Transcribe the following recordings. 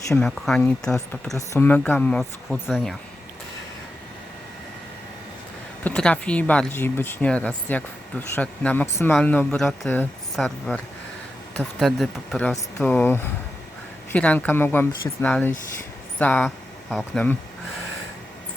Siema kochani, to jest po prostu mega moc chłodzenia. Potrafi bardziej być nieraz, jak wszedł na maksymalne obroty serwer, to wtedy po prostu firanka mogłaby się znaleźć za oknem.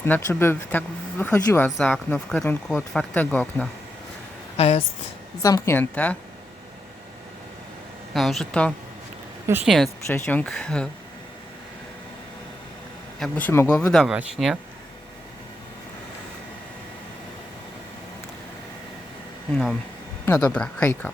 Znaczy by tak wychodziła za okno w kierunku otwartego okna, a jest zamknięte. No, że to już nie jest przeciąg jakby się mogło wydawać, nie? No, no dobra, hejka.